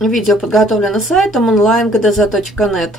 Видео подготовлено сайтом onlinegdz.net.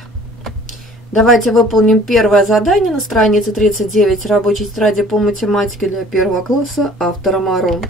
Давайте выполним первое задание на странице 39 рабочей тетради по математике для первого класса автора Маро.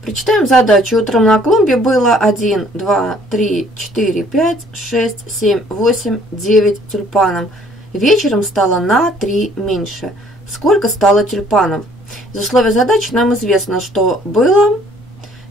Прочитаем задачу. Утром на клумбе было 1, 2, 3, 4, 5, 6, 7, 8, 9 тюльпанов. Вечером стало на 3 меньше. Сколько стало тюльпанов? Из условия задачи нам известно, что было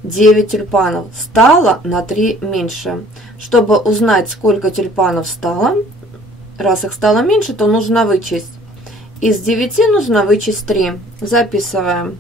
9 тюльпанов, стало на 3 меньше. Чтобы узнать, сколько тюльпанов стало, раз их стало меньше, то нужно вычесть. Из 9 нужно вычесть 3. Записываем.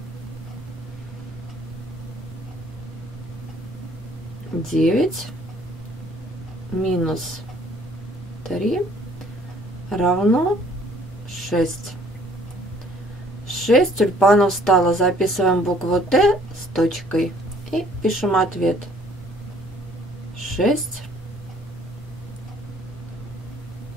9 минус 3 равно 6. 6 тюльпанов стало. Записываем букву Т с точкой и пишем ответ. 6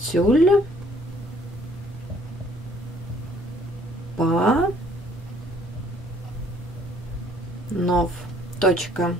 тюль по нов. Точка.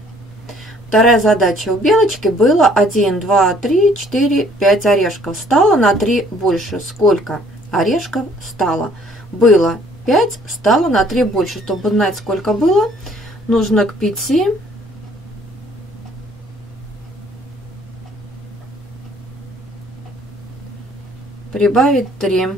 Вторая задача. У белочки было 1, 2, 3, 4, 5 орешков. Стало на 3 больше. Сколько орешков стало? Было 5, стало на 3 больше. Чтобы знать, сколько было, нужно к 5 прибавить 3.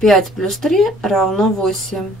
5 плюс 3 равно 8.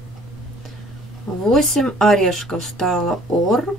8 орешков стало ор.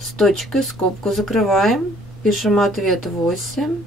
С точкой скобку закрываем. Пишем ответ 8.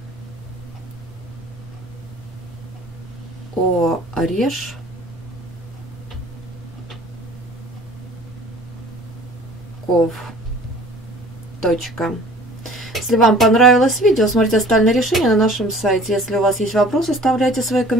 О ореш. Ков. Точка. Если вам понравилось видео, смотрите остальные решения на нашем сайте. Если у вас есть вопросы, оставляйте свои комментарии.